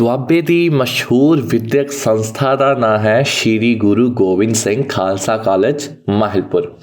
ਦੁਆਬੇ ਦੀ ਮਸ਼ਹੂਰ ਵਿਦਿਅਕ ਸੰਸਥਾ ਦਾ ਨਾਂ ਹੈ Shri Guru Gobind Singh Khalsa college, Mahilpur.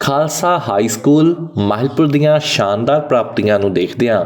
Khalsa high school Mahilpur ਦੀਆਂ ਸ਼ਾਨਦਾਰ ਪ੍ਰਾਪਤੀਆਂ ਨੂੰ ਦੇਖਦਿਆਂ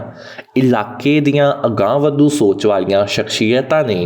ਇਲਾਕੇ ਦੀਆਂ ਅਗਾਂਹਵਧੂ ਸੋਚ ਵਾਲੀਆਂ ਸ਼ਖਸੀਅਤਾਂ ਨੇ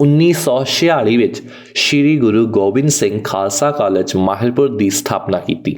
1946 ਵਿੱਚ ਸ਼੍ਰੀ ਗੁਰੂ ਗੋਬਿੰਦ ਸਿੰਘ ਖਾਲਸਾ ਕਾਲਜ, ਮਾਹਿਲਪੁਰ ਦੀ ਸਥਾਪਨਾ ਕੀਤੀ।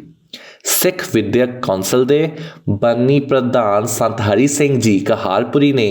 ਸਿੱਖ ਵਿਦਿਅਕ ਕੌਂਸਲ ਦੇ ਬੰਨੀ ਪ੍ਰਧਾਨ ਸੰਤ ਹਰੀ ਸਿੰਘ ਜੀ ਕਹਾਰਪੁਰੀ ਨੇ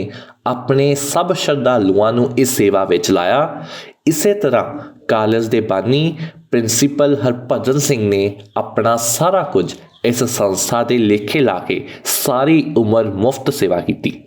ਆਪਣੇ ਸਭ ਸ਼ਰਧਾਲੂਆਂ ਨੂੰ ਇਸ ਸੇਵਾ ਵਿੱਚ ਲਾਇਆ। ਇਸੇ ਤਰ੍ਹਾਂ ਕਾਲਜ ਦੇ ਬਾਨੀ ਪ੍ਰਿੰਸੀਪਲ ਹਰਭਜਨ ਸਿੰਘ ਨੇ ਆਪਣਾ ਸਾਰਾ ਕੁਝ ਇਸ ਸੰਸਥਾ ਦੇ ਲੇਖੇ ਲਾ ਕੇ ਸਾਰੀ ਉਮਰ ਮੁਫਤ ਸੇਵਾ ਕੀਤੀ।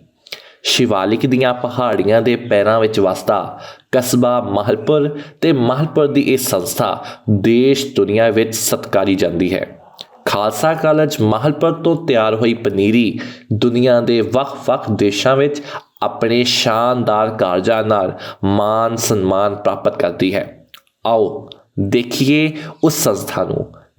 ਸ਼ਿਵਾਲਿਕ ਦੀਆਂ ਪਹਾੜੀਆਂ ਦੇ ਪੈਰਾਂ ਵਿੱਚ ਵਸਦਾ ਕਸਬਾ ਮਹਲਪੁਰ ਤੇ ਮਹਲਪੁਰ ਦੀ ਇਹ ਸੰਸਥਾ ਦੇਸ਼ ਦੁਨੀਆ ਵਿੱਚ ਸਤਕਾਰੀ ਜਾਂਦੀ ਹੈ। ਖਾਲਸਾ ਕਾਲਜ ਮਹਲਪੁਰ ਤੋਂ ਤਿਆਰ ਹੋਈ ਪਨੀਰੀ ਦੁਨੀਆ ਦੇ ਵੱਖ-ਵੱਖ ਦੇਸ਼ਾਂ ਵਿੱਚ ਆਪਣੇ ਸ਼ਾਨਦਾਰ ਕਾਰਜਾਂ ਨਾਲ ਮਾਨ ਸਨਮਾਨ ਪ੍ਰਾਪਤ ਕਰਦੀ ਹੈ। ਆਓ ਦੇਖੀਏ ਉਸ ਸੰਸਥਾ ਨੂੰ,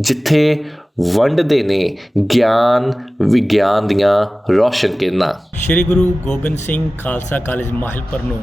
ਜਿੱਥੇ ਵੰਡਦੇ ਨੇ ਗਿਆਨ, ਵਿਗਿਆਨ ਦੀਆਂ ਰੋਸ਼ਨ ਕਿਰਨਾਂ। ਸ਼੍ਰੀ ਗੁਰੂ ਗੋਬਿੰਦ ਸਿੰਘ ਖਾਲਸਾ ਕਾਲਜ ਮਾਹਿਲਪੁਰ ਨੂੰ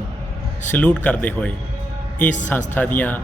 ਸਲੂਟ ਕਰਦੇ ਹੋਏ ਇਸ ਸੰਸਥਾ ਦੀਆਂ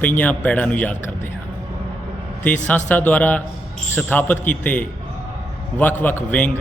ਪਈਆਂ ਪੈੜਾਂ ਨੂੰ ਯਾਦ ਕਰਦੇ ਹਾਂ ਤੇ ਸੰਸਥਾ ਦੁਆਰਾ ਸਥਾਪਿਤ ਕੀਤੇ ਵੱਖ-ਵੱਖ ਵਿੰਗ,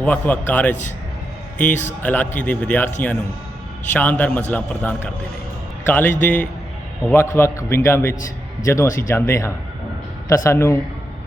ਵੱਖ-ਵੱਖ ਕਾਰਜ ਇਸ ਇਲਾਕੇ ਦੇ ਵਿਦਿਆਰਥੀਆਂ ਨੂੰ ਸ਼ਾਨਦਾਰ ਮੰਜ਼ਲਾਂ ਪ੍ਰਦਾਨ ਕਰਦੇ ਨੇ। ਕਾਲਜ ਦੇ ਵੱਖ-ਵੱਖ ਵਿੰਗਾਂ ਵਿੱਚ ਜਦੋਂ ਅਸੀਂ ਜਾਂਦੇ ਹਾਂ, ਤਾਂ ਸਾਨੂੰ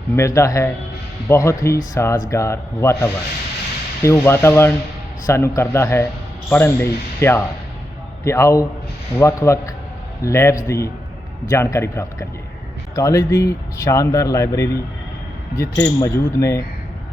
ਮਿਲਦਾ ਹੈ ਬਹੁਤ ਹੀ ਸਾਜ਼ਗਾਰ ਵਾਤਾਵਰਣ ਤੇ ਉਹ ਵਾਤਾਵਰਣ ਸਾਨੂੰ ਕਰਦਾ ਹੈ ਪੜ੍ਹਨ ਲਈ ਤਿਆਰ। ਤੇ ਆਓ ਵੱਖ-ਵੱਖ ਲੈਬਸ ਦੀ ਜਾਣਕਾਰੀ ਪ੍ਰਾਪਤ ਕਰੀਏ। ਕਾਲਜ ਦੀ ਸ਼ਾਨਦਾਰ ਲਾਇਬ੍ਰੇਰੀ ਜਿੱਥੇ ਮੌਜੂਦ ਨੇ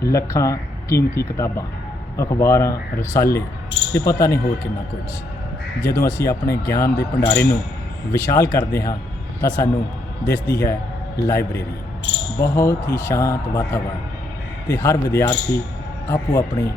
ਲੱਖਾਂ ਕੀਮਤੀ ਕਿਤਾਬਾਂ ਅਖਬਾਰਾਂ, ਰਸਾਲੇ ਤੇ ਪਤਾ ਨਹੀਂ ਹੋਰ ਕਿੰਨਾ ਕੁਝ ਜਦੋਂ ਅਸੀਂ ਆਪਣੇ ਗਿਆਨ ਦੇ ਭੰਡਾਰੇ ਨੂੰ ਵਿਸ਼ਾਲ ਕਰਦੇ ਹਾਂ, ਤਾਂ ਸਾਨੂੰ ਦਿਸਦੀ ਹੈ ਲਾਇਬ੍ਰੇਰੀ। ਬਹੁਤ ਹੀ ਸ਼ਾਂਤ ਵਾਤਾਵਰਣ ਤੇ ਹਰ ਵਿਦਿਆਰਥੀ ਆਪੋ ਆਪਣੇ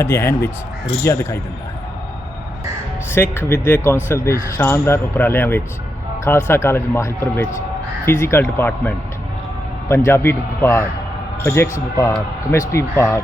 ਅਧਿਐਨ ਵਿੱਚ ਰੁੱਝਿਆ ਦਿਖਾਈ ਦਿੰਦਾ ਹੈ। ਸਿੱਖ ਵਿਦਿਆ ਕੌਂਸਲ ਦੇ ਸ਼ਾਨਦਾਰ ਉਪਰਾਲਿਆਂ ਵਿੱਚ ਖਾਲਸਾ ਕਾਲਜ ਮਾਹਿਲਪੁਰ ਵਿੱਚ ਫਿਜ਼ੀਕਲ ਡਿਪਾਰਟਮੈਂਟ, ਪੰਜਾਬੀ ਵਿਭਾਗ, ਫਿਜ਼ਿਕਸ ਵਿਭਾਗ, ਕੈਮਿਸਟਰੀ ਵਿਭਾਗ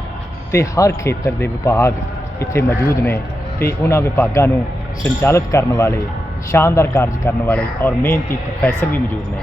ਤੇ ਹਰ ਖੇਤਰ ਦੇ ਵਿਭਾਗ ਇੱਥੇ ਮੌਜੂਦ ਨੇ ਤੇ ਉਹਨਾਂ ਵਿਭਾਗਾਂ ਨੂੰ ਸੰਚਾਲਿਤ ਕਰਨ ਵਾਲੇ, ਸ਼ਾਨਦਾਰ ਕਾਰਜ ਕਰਨ ਵਾਲੇ ਔਰ ਮਿਹਨਤੀ ਪ੍ਰੋਫੈਸਰ ਵੀ ਮੌਜੂਦ ਨੇ।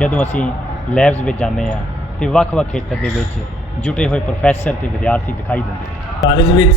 ਜਦੋਂ ਅਸੀਂ ਲੈਬਸ ਵਿੱਚ ਜਾਂਦੇ ਆ ਤੇ ਵੱਖ-ਵੱਖ ਖੇਤਰ ਦੇ ਵਿੱਚ ਜੁਟੇ ਹੋਏ ਪ੍ਰੋਫੈਸਰ ਤੇ ਵਿਦਿਆਰਥੀ ਦਿਖਾਈ ਦਿੰਦੇ ਕਾਲਜ ਵਿੱਚ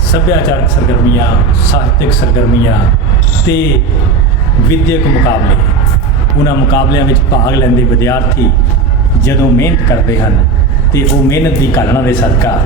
ਸੱਭਿਆਚਾਰਕ ਸਰਗਰਮੀਆਂ, ਸਾਹਿਤਿਕ ਸਰਗਰਮੀਆਂ ਤੇ ਵਿਦਿਅਕ ਮੁਕਾਬਲੇ। ਉਹਨਾਂ ਮੁਕਾਬਲਿਆਂ ਵਿੱਚ ਭਾਗ ਲੈਂਦੇ ਵਿਦਿਆਰਥੀ ਜਦੋਂ ਮਿਹਨਤ ਕਰਦੇ ਹਨ ਤੇ ਉਹ ਮਿਹਨਤ ਦੀ ਘਾਲਣਾ ਦੇ ਸਦਕਾ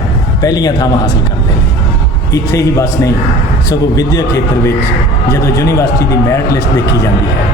ਪਹਿਲੀਆਂ ਥਾਵਾਂ ਹਾਸਲ ਕਰਦੇ ਨੇ। ਇੱਥੇ ਹੀ ਬਸ ਨਹੀਂ, ਸਗੋਂ ਵਿਦਿਅਕ ਖੇਤਰ ਵਿੱਚ ਜਦੋਂ ਯੂਨੀਵਰਸਿਟੀ ਦੀ ਮੈਰਿਟ ਲਿਸਟ ਦੇਖੀ ਜਾਂਦੀ ਹੈ,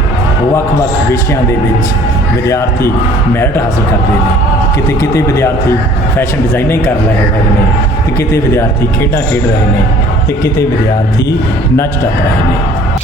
ਵੱਖ-ਵੱਖ ਵਿਸ਼ਿਆਂ ਦੇ ਵਿੱਚ ਵਿਦਿਆਰਥੀ ਮੈਰਿਟ ਹਾਸਲ ਕਰਦੇ ਨੇ। ਕਿਤੇ ਕਿਤੇ ਵਿਦਿਆਰਥੀ ਫੈਸ਼ਨ ਡਿਜ਼ਾਈਨਿੰਗ ਕਰ ਰਹੇ ਹੋਏ ਨੇ ਤੇ ਕਿਤੇ ਵਿਦਿਆਰਥੀ ਖੇਡਾਂ ਖੇਡ ਰਹੇ ਨੇ ਤੇ ਕਿਤੇ ਵਿਦਿਆਰਥੀ ਨੱਚ ਟੱਪ ਰਹੇ ਨੇ।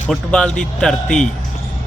ਫੁੱਟਬਾਲ ਦੀ ਧਰਤੀ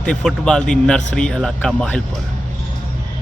ਤੇ ਫੁੱਟਬਾਲ ਦੀ ਨਰਸਰੀ ਇਲਾਕਾ ਮਾਹਿਲਪੁਰ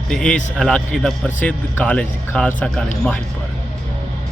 ਤੇ ਇਸ ਇਲਾਕੇ ਦਾ ਪ੍ਰਸਿੱਧ ਕਾਲਜ ਖਾਲਸਾ ਕਾਲਜ ਮਾਹਿਲਪੁਰ।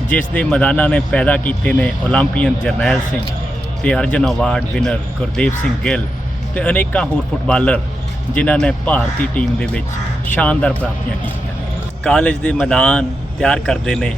ਜਿਸ ਦੇ ਮੈਦਾਨਾਂ ਨੇ ਪੈਦਾ ਕੀਤੇ ਨੇ 올림ਪੀਅਨ ਜਰਨੈਲ ਸਿੰਘ ਤੇ ਅਰਜਨ ਅਵਾਰਡ ਵਿਨਰ ਗੁਰਦੇਵ ਸਿੰਘ ਗਿੱਲ ਤੇ ਅਨੇਕਾਂ ਹੋਰ ਫੁੱਟਬਾਲਰ ਜਿਨ੍ਹਾਂ ਨੇ ਭਾਰਤੀ ਟੀਮ ਦੇ ਵਿੱਚ ਸ਼ਾਨਦਾਰ ਪ੍ਰਾਪਤੀਆਂ ਕੀਤੀਆਂ ਕਾਲਜ ਦੇ ਮੈਦਾਨ ਤਿਆਰ ਕਰਦੇ ਨੇ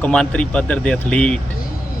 ਕੌਮਾਂਤਰੀ ਪੱਧਰ ਦੇ ਐਥਲੀਟ,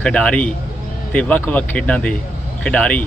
ਖਿਡਾਰੀ ਤੇ ਵੱਖ-ਵੱਖ ਖੇਡਾਂ ਦੇ ਖਿਡਾਰੀ,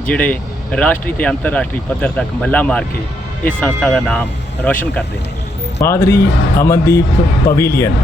ਜਿਹੜੇ ਰਾਸ਼ਟਰੀ ਤੇ ਅੰਤਰਰਾਸ਼ਟਰੀ ਪੱਧਰ ਤੱਕ ਮੱਲਾ ਮਾਰ ਕੇ ਇਸ ਸੰਸਥਾ ਦਾ ਨਾਮ ਰੌਸ਼ਨ ਕਰਦੇ ਨੇ। ਮਾਦਰੀ ਅਮਨਦੀਪ ਪਵੀਲੀਅਨ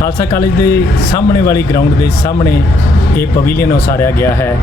ਖਾਲਸਾ ਕਾਲਜ ਦੇ ਸਾਹਮਣੇ ਵਾਲੀ ਗਰਾਊਂਡ ਦੇ ਸਾਹਮਣੇ ਇਹ ਪਵੀਲੀਅਨ ਉਸਾਰਿਆ ਗਿਆ ਹੈ।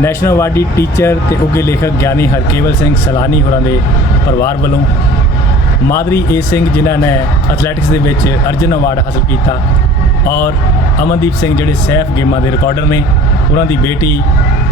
ਨੈਸ਼ਨਲ ਅਵਾਰਡੀ ਟੀਚਰ ਤੇ ਉੱਗੇ ਲੇਖਕ ਗਿਆਨੀ ਹਰਕੇਵਲ ਸਿੰਘ ਸਲਾਨੀ ਹੋਰਾਂ ਦੇ ਪਰਿਵਾਰ ਵੱਲੋਂ ਮਾਦਰੀ ਏ ਸਿੰਘ ਜਿਨ੍ਹਾਂ ਨੇ ਐਥਲੈਟਿਕਸ ਦੇ ਵਿੱਚ ਅਰਜਨ ਅਵਾਰਡ ਹਾਸਲ ਕੀਤਾ ਔਰ ਅਮਨਦੀਪ ਸਿੰਘ ਜਿਹੜੇ ਸੈਫ ਗੇਮਾਂ ਦੇ ਰਿਕਾਰਡਰ ਨੇ, ਉਹਨਾਂ ਦੀ ਬੇਟੀ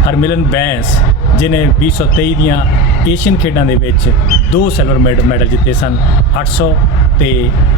ਹਰਮਿਲਨ ਬੈਂਸ ਜਿਨੇ 2023 ਦੀਆਂ ਏਸ਼ੀਅਨ ਖੇਡਾਂ ਦੇ ਵਿੱਚ ਦੋ ਸਿਲਵਰ ਮੈਡਲ ਜਿੱਤੇ ਸਨ 800 ਤੇ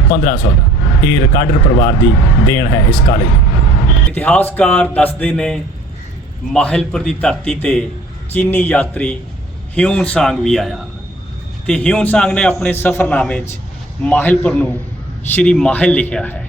1500 ਦਾ। ਇਹ ਰਿਕਾਰਡਰ ਪਰਿਵਾਰ ਦੀ ਦੇਣ ਹੈ ਇਸ ਕਾਲਜ ਇਤਿਹਾਸਕਾਰ ਦੱਸਦੇ ਨੇ, ਮਾਹਿਲਪੁਰ ਦੀ ਧਰਤੀ ਤੇ ਚੀਨੀ ਯਾਤਰੀ ਹਿਊਨ ਸਾਂਗ ਵੀ ਆਇਆ। ਤੇ ਹਿਊਨ ਸਾਂਗ ਨੇ ਆਪਣੇ ਸਫ਼ਰਨਾਮੇ 'ਚ ਮਾਹਿਲਪੁਰ ਨੂੰ ਸ਼੍ਰੀ ਮਾਹਿਲ ਲਿਖਿਆ ਹੈ।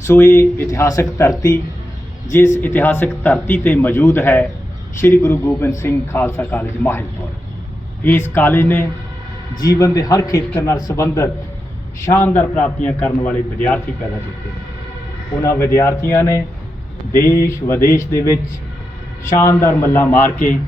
ਸੋ ਇਹ ਇਤਿਹਾਸਕ ਧਰਤੀ, ਜਿਸ ਇਤਿਹਾਸਕ ਧਰਤੀ ਤੇ ਮੌਜੂਦ ਹੈ, ਸ਼੍ਰੀ ਗੁਰੂ ਗੋਬਿੰਦ ਸਿੰਘ ਖਾਲਸਾ ਕਾਲਜ ਮਾਹਿਲਪੁਰ। ਇਸ ਕਾਲਜ ਨੇ ਜੀਵਨ ਦੇ ਹਰ ਖੇਤਰ ਨਾਲ ਸੰਬੰਧਿਤ ਸ਼ਾਨਦਾਰ ਪ੍ਰਾਪਤੀਆਂ ਕਰਨ ਵਾਲੇ ਵਿਦਿਆਰਥੀ ਪੈਦਾ ਕੀਤੇ। ਉਹਨਾਂ ਵਿਦਿਆਰਥੀਆਂ ਨੇ ਦੇਸ਼ ਵਿਦੇਸ਼ ਦੇ ਵਿੱਚ ਸ਼ਾਨਦਾਰ ਮੱਲਾ ਮਾਰ ਕੇ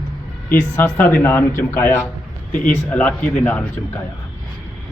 ਇਸ ਸੰਸਥਾ ਦੇ ਨਾਂ ਨੂੰ ਚਮਕਾਇਆ ਤੇ ਇਸ ਇਲਾਕੇ ਦੇ ਨਾਂ ਨੂੰ ਚਮਕਾਇਆ।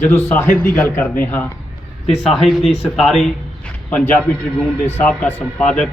ਜਦੋਂ ਸਾਹਿਤ ਦੀ ਗੱਲ ਕਰਦੇ ਹਾਂ, ਤੇ ਸਾਹਿਤ ਦੇ ਸਿਤਾਰੇ ਪੰਜਾਬੀ ਟ੍ਰਿਬਿਊਨ ਦੇ ਸਾਬਕਾ ਸੰਪਾਦਕ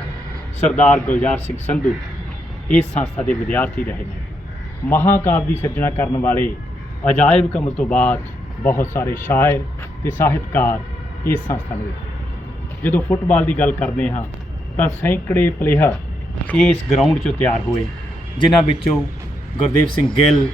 ਸਰਦਾਰ ਗੁਲਜ਼ਾਰ ਸਿੰਘ ਸੰਧੂ ਇਸ ਸੰਸਥਾ ਦੇ ਵਿਦਿਆਰਥੀ ਰਹੇ ਨੇ। ਮਹਾਕਾਵ ਦੀ ਸਿਰਜਣਾ ਕਰਨ ਵਾਲੇ ਅਜਾਇਬ ਕਮਲ ਤੋਂ ਬਾਅਦ ਬਹੁਤ ਸਾਰੇ ਸ਼ਾਇਰ ਤੇ ਸਾਹਿਤਕਾਰ ਇਸ ਸੰਸਥਾ ਨੇ ਜਦੋਂ ਫੁੱਟਬਾਲ ਦੀ ਗੱਲ ਕਰਦੇ ਹਾਂ, ਤਾਂ ਸੈਂਕੜੇ ਪਲੇਅਰ ਇਸ ਗਰਾਊਂਡ 'ਚੋਂ ਤਿਆਰ ਹੋਏ, ਜਿਨ੍ਹਾਂ ਵਿੱਚੋਂ ਗੁਰਦੇਵ ਸਿੰਘ ਗਿੱਲ,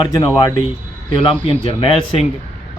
ਅਰਜਨ ਅਵਾਰਡੀ ਤੇ 올림픽ੀਅਨ ਜਰਨੈਲ ਸਿੰਘ,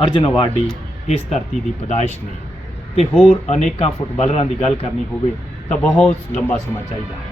ਅਰਜਨ ਅਵਾਰਡੀ ਇਸ ਧਰਤੀ ਦੀ ਪਦਾਇਸ਼ ਨੇ। ਤੇ ਹੋਰ ਅਨੇਕਾਂ ਫੁੱਟਬਾਲਰਾਂ ਦੀ ਗੱਲ ਕਰਨੀ ਹੋਵੇ, ਤਾਂ ਬਹੁਤ ਲੰਬਾ ਸਮਾਂ ਚਾਹੀਦਾ ਹੈ।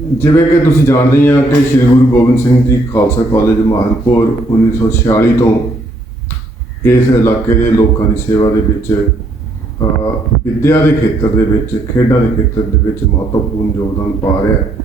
ਜਿਵੇਂ ਕਿ ਤੁਸੀਂ ਜਾਣਦੇ ਆ ਕਿ ਸ਼੍ਰੀ ਗੁਰੂ ਗੋਬਿੰਦ ਸਿੰਘ ਜੀ ਖਾਲਸਾ ਕਾਲਜ ਮਹਾਨਪੁਰ 1946 ਤੋਂ ਇਸ ਇਲਾਕੇ ਦੇ ਲੋਕਾਂ ਦੀ ਸੇਵਾ ਦੇ ਵਿੱਚ ਵਿੱਦਿਆ ਦੇ ਖੇਤਰ ਦੇ ਵਿੱਚ, ਖੇਡਾਂ ਦੇ ਖੇਤਰ ਦੇ ਵਿੱਚ ਮਹੱਤਵਪੂਰਨ ਯੋਗਦਾਨ ਪਾ ਰਿਹਾ ਹੈ।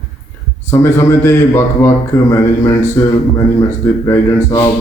ਸਮੇਂ-ਸਮੇਂ ਤੇ ਵੱਖ-ਵੱਖ ਮੈਨੇਜਮੈਂਟਸ ਮੈਨੇਜਮੈਂਟਸ ਦੇ ਪ੍ਰੈਜ਼ੀਡੈਂਟ ਸਾਹਿਬ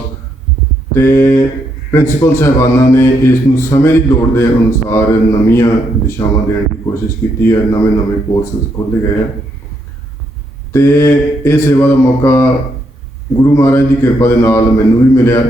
ਤੇ ਪ੍ਰਿੰਸੀਪਲ ਸਾਹਿਬਾਨਾਂ ਨੇ ਇਸ ਨੂੰ ਸਮੇਂ ਦੀ ਲੋੜ ਦੇ ਅਨੁਸਾਰ ਨਵੀਆਂ ਦਿਸ਼ਾਵਾਂ ਦੇਣ ਦੀ ਕੋਸ਼ਿਸ਼ ਕੀਤੀ ਹੈ, ਨਵੇਂ-ਨਵੇਂ ਕੋਰਸਸ ਖੋਲ੍ਹੇ ਗਏ ਆ ਤੇ ਇਹ ਸੇਵਾ ਦਾ ਮੌਕਾ ਗੁਰੂ ਮਹਾਰਾਜ ਦੀ ਕਿਰਪਾ ਦੇ ਨਾਲ ਮੈਨੂੰ ਵੀ ਮਿਲਿਆ।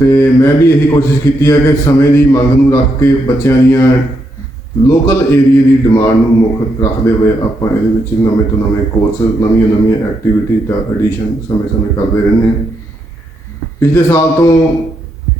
ਤੇ ਮੈਂ ਵੀ ਇਹੀ ਕੋਸ਼ਿਸ਼ ਕੀਤੀ ਹੈ ਕਿ ਸਮੇਂ ਦੀ ਮੰਗ ਨੂੰ ਰੱਖ ਕੇ ਬੱਚਿਆਂ ਦੀਆਂ ਲੋਕਲ ਏਰੀਆ ਦੀ ਡਿਮਾਂਡ ਨੂੰ ਮੁੱਖ ਰੱਖਦੇ ਹੋਏ ਆਪਾਂ ਇਹਦੇ ਵਿੱਚ ਨਵੇਂ ਤੋਂ ਨਵੇਂ ਕੋਰਸ ਨਵੀਆਂ ਨਵੀਆਂ ਐਕਟੀਵਿਟੀ ਦਾ ਐਡੀਸ਼ਨ ਸਮੇਂ-ਸਮੇਂ ਕਰਦੇ ਰਹਿੰਦੇ ਹਾਂ। ਪਿਛਲੇ ਸਾਲ ਤੋਂ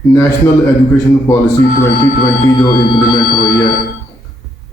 ਨੈਸ਼ਨਲ ਐਜੂਕੇਸ਼ਨ ਪਾਲਿਸੀ 2020 ਜੋ ਇੰਪਲੀਮੈਂਟ ਹੋਈ ਹੈ,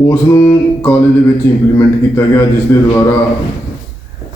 ਉਸ ਨੂੰ ਕਾਲਜ ਦੇ ਵਿੱਚ ਇੰਪਲੀਮੈਂਟ ਕੀਤਾ ਗਿਆ, ਜਿਸ ਦੇ ਦੁਆਰਾ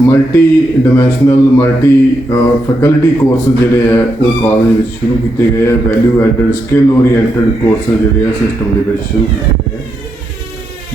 multi dimensional multi faculty course ਜਿਹੜੇ ਆ, ਉਹ ਕਾਲਜ ਵਿੱਚ ਸ਼ੁਰੂ ਕੀਤੇ ਗਏ ਆ। Value added skill oriented course ਜਿਹੜੇ ਆ ਸਿਸਟਮ ਦੇ ਵਿੱਚ ਸ਼ੁਰੂ ਕੀਤੇ ਗਏ ਆ।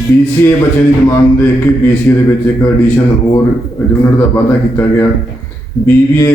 BCA ਬੱਚਿਆਂ ਦੀ ਡਿਮਾਂਡ ਦੇਖ ਕੇ BCA ਦੇ ਵਿੱਚ ਇੱਕ ਐਡੀਸ਼ਨ ਹੋਰ ਯੂਨਿਟ ਦਾ ਵਾਧਾ ਕੀਤਾ ਗਿਆ। BBA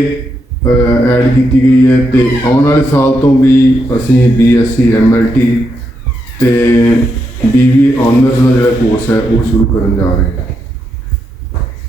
ਐਡ ਕੀਤੀ ਗਈ ਹੈ ਤੇ ਆਉਣ ਵਾਲੇ ਸਾਲ ਤੋਂ ਵੀ ਅਸੀਂ BSc MLT ਤੇ BBA ਆਨਰਸ ਦਾ ਜਿਹੜਾ ਕੋਰਸ ਹੈ, ਉਹ ਸ਼ੁਰੂ ਕਰਨ ਜਾ ਰਹੇ ਹਾਂ।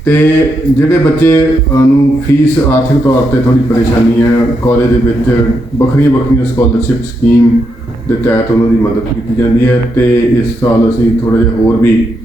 ਤੇ ਜਿਹੜੇ ਬੱਚੇ ਨੂੰ ਫੀਸ ਆਰਥਿਕ ਤੌਰ ਤੇ ਥੋੜੀ ਪਰੇਸ਼ਾਨੀ ਹੈ ਕਾਲਜ ਦੇ ਵਿੱਚ ਵੱਖਰੀਆਂ ਵੱਖਰੀਆਂ ਸਕਾਲਰਸ਼ਿਪ ਸਕੀਮ ਦੇ ਤਹਿਤ ਉਹਨਾਂ ਦੀ ਮਦਦ ਕੀਤੀ ਜਾਂਦੀ ਹੈ ਤੇ ਇਸ ਸਾਲ ਅਸੀਂ ਥੋੜਾ ਜਿਹਾ ਹੋਰ ਵੀ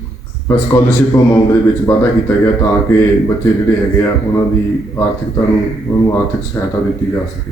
ਸਕਾਲਰਸ਼ਿਪ ਅਮਾਉਂਟ ਦੇ ਵਿੱਚ ਵਾਧਾ ਕੀਤਾ ਗਿਆ ਤਾਂ ਕਿ ਬੱਚੇ ਜਿਹੜੇ ਹੈਗੇ ਆ, ਉਹਨਾਂ ਦੀ ਆਰਥਿਕਤਾ ਨੂੰ, ਉਹਨੂੰ ਆਰਥਿਕ ਸਹਾਇਤਾ ਦਿੱਤੀ ਜਾ ਸਕੇ।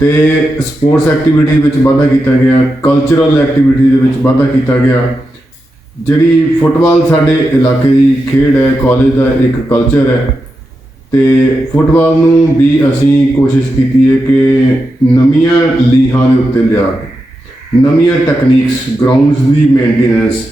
ਤੇ ਸਪੋਰਟਸ ਐਕਟੀਵਿਟੀ ਵਿੱਚ ਵਾਧਾ ਕੀਤਾ ਗਿਆ ਕਲਚਰਲ ਐਕਟੀਵਿਟੀ ਦੇ ਵਿੱਚ ਵਾਧਾ ਕੀਤਾ ਗਿਆ ਜਿਹੜੀ ਫੁੱਟਬਾਲ ਸਾਡੇ ਇਲਾਕੇ ਦੀ ਖੇਡ ਹੈ ਕਾਲਜ ਦਾ ਇੱਕ ਕਲਚਰ ਹੈ ਤੇ ਫੁੱਟਬਾਲ ਨੂੰ ਵੀ ਅਸੀਂ ਕੋਸ਼ਿਸ਼ ਕੀਤੀ ਹੈ ਕਿ ਨਵੀਆਂ ਲੀਹਾਂ ਦੇ ਉੱਤੇ ਲਿਆ ਕੇ, ਨਵੀਆਂ ਟੈਕਨੀਕਸ ਗਰਾਊਂਡਸ ਦੀ ਮੇਨਟੇਨੈਂਸ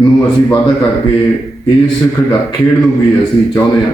ਨੂੰ ਅਸੀਂ ਵਾਧਾ ਕਰਕੇ ਇਸ ਖੇਡਾ, ਖੇਡ ਨੂੰ ਵੀ ਅਸੀਂ ਚਾਹੁੰਦੇ ਹਾਂ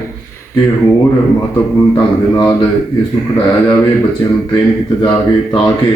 ਕਿ ਹੋਰ ਮਹੱਤਵਪੂਰਨ ਢੰਗ ਦੇ ਨਾਲ ਇਸ ਨੂੰ ਖਿਡਾਇਆ ਜਾਵੇ, ਬੱਚਿਆਂ ਨੂੰ ਟ੍ਰੇਨ ਕੀਤਾ ਜਾਵੇ ਤਾਂ ਕਿ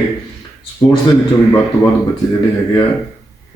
ਸਪੋਰਟਸ ਦੇ ਵਿੱਚੋਂ ਵੀ ਵੱਧ ਤੋਂ ਵੱਧ ਬੱਚੇ ਜਿਹੜੇ ਹੈਗੇ ਆ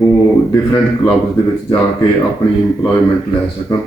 ਉਹ ਡਿਫਰੈਂਟ ਕਲੱਬਸ ਦੇ ਵਿੱਚ ਜਾ ਕੇ ਆਪਣੀ EMPLOYMENT ਲੈ ਸਕਣ।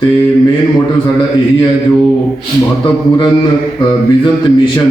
ਤੇ ਮੇਨ ਮੋਟਿਵ ਸਾਡਾ ਇਹੀ ਹੈ ਜੋ ਮਹੱਤਵਪੂਰਨ ਵਿਜ਼ਨ ਤੇ ਮਿਸ਼ਨ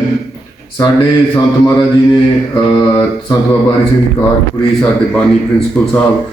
ਸਾਡੇ ਸੰਤ ਮਹਾਰਾਜ ਜੀ ਨੇ ਸੰਤ ਬਾਬਾ ਹਰੀ ਸਿੰਘ ਕਾਰਪੁਰੀ, ਸਾਡੇ ਬਾਨੀ ਪ੍ਰਿੰਸੀਪਲ ਸਾਹਿਬ,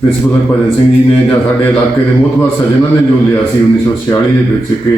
ਪ੍ਰਿੰਸੀਪਲ ਹਰਭਜਨ ਸਿੰਘ ਜੀ ਨੇ ਜਾਂ ਸਾਡੇ ਇਲਾਕੇ ਦੇ ਮੋਹਤਬਰ ਸੱਜਣਾਂ ਨੇ ਜੋ ਲਿਆ ਸੀ 1946 ਦੇ ਵਿੱਚ ਕਿ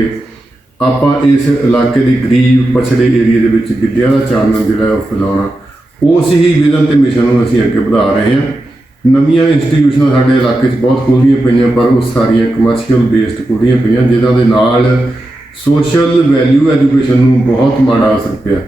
ਆਪਾਂ ਇਸ ਇਲਾਕੇ ਦੇ ਗਰੀਬ, ਪਛੜੇ ਏਰੀਆ ਦੇ ਵਿੱਚ ਵਿੱਦਿਆ ਦਾ ਚਾਨਣ ਜਿਹੜਾ ਉਹ ਫੈਲਾਉਣਾ। ਉਸ ਹੀ ਵਿਜ਼ਨ ਤੇ ਮਿਸ਼ਨ ਨੂੰ ਅਸੀਂ ਅੱਗੇ ਵਧਾ ਰਹੇ ਹਾਂ। ਨਵੀਆਂ ਇੰਸਟੀਟਿਊਸ਼ਨਾਂ ਸਾਡੇ ਇਲਾਕੇ 'ਚ ਬਹੁਤ ਖੁੱਲ੍ਹੀਆਂ ਪਈਆਂ, ਪਰ ਉਹ ਸਾਰੀਆਂ ਕਮਰਸ਼ੀਅਲ ਬੇਸਡ ਖੁੱਲ੍ਹੀਆਂ ਪਈਆਂ, ਜਿਹਨਾਂ ਦੇ ਨਾਲ ਸੋਸ਼ਲ ਵੈਲਿਊ ਐਜੂਕੇਸ਼ਨ ਨੂੰ ਬਹੁਤ ਮਾੜਾ ਅਸਰ ਪਿਆ।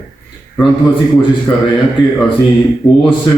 ਪਰੰਤੂ ਅਸੀਂ ਕੋਸ਼ਿਸ਼ ਕਰ ਰਹੇ ਹਾਂ ਕਿ ਅਸੀਂ ਉਸ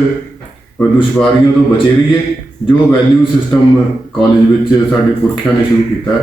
ਦੁਸ਼ਵਾਰੀਆਂ ਤੋਂ ਬਚੇ ਰਹੀਏ, ਜੋ ਵੈਲਿਊ ਸਿਸਟਮ ਕਾਲਜ ਵਿੱਚ ਸਾਡੇ ਪੁਰਖਿਆਂ ਨੇ ਸ਼ੁਰੂ ਕੀਤਾ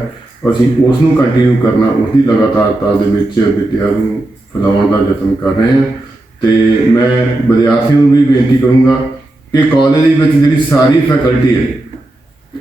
ਅਸੀਂ ਉਸ ਨੂੰ ਕੰਟੀਨਿਊ ਕਰਨਾ ਉਸ ਦੀ ਲਗਾਤਾਰਤਾ ਦੇ ਵਿੱਚ ਵਿਦਿਆ ਨੂੰ ਫੈਲਾਉਣ ਦਾ ਯਤਨ ਕਰ ਰਹੇ ਹਾਂ। ਤੇ ਮੈਂ ਵਿਦਿਆਰਥੀਆਂ ਨੂੰ ਵੀ ਬੇਨਤੀ ਕਰੂੰਗਾ ਕਿ ਕਾਲਜ ਵਿੱਚ ਜਿਹੜੀ ਸਾਰੀ ਫੈਕਲਟੀ ਹੈ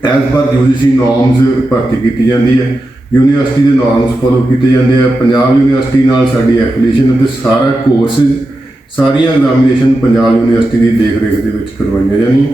ਐਜ਼ ਪਰ ਯੂਜੀਸੀ ਨਾਰਮਸ ਭਰਤੀ ਕੀਤੀ ਜਾਂਦੀ ਹੈ। ਯੂਨੀਵਰਸਿਟੀ ਦੇ ਨਾਰਮਸ ਫੋਲੋ ਕੀਤੇ ਜਾਂਦੇ ਆ। ਪੰਜਾਬ ਯੂਨੀਵਰਸਿਟੀ ਨਾਲ ਸਾਡੀ ਐਫੀਲੀਏਸ਼ਨ ਅਤੇ ਸਾਰਾ ਕੋਰਸਿਸ ਸਾਰੀਆਂ ਐਗਜ਼ਾਮੀਨੇਸ਼ਨ ਪੰਜਾਬ ਯੂਨੀਵਰਸਿਟੀ ਦੀ ਦੇਖ ਰੇਖ ਦੇ ਵਿੱਚ ਕਰਵਾਈਆਂ ਜਾਣੀਆਂ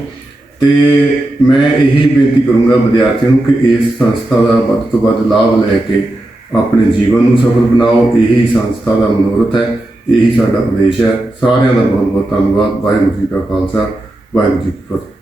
ਤੇ ਮੈਂ ਇਹੀ ਬੇਨਤੀ ਕਰੂੰਗਾ ਵਿਦਿਆਰਥੀਆਂ ਨੂੰ ਕਿ ਇਸ ਸੰਸਥਾ ਦਾ ਵੱਧ ਤੋਂ ਵੱਧ ਲਾਭ ਲੈ ਕੇ ਆਪਣੇ ਜੀਵਨ ਨੂੰ ਸਫਲ ਬਣਾਓ। ਇਹੀ ਸੰਸਥਾ ਦਾ ਮਨੋਰਥ ਹੈ। ਇਹੀ ਸਾਡਾ ਉਦੇਸ਼ ਹੈ। ਸਾਰਿਆਂ ਦਾ ਬਹੁਤ ਬਹੁਤ ਧੰਨਵਾਦ। ਵਾਹਿਗੁਰੂ ਜੀ ਕਾ ਖਾਲਸਾ। ਵਾਹਿਗੁਰੂ ਜੀ ਕੀ ਫਤਿਹ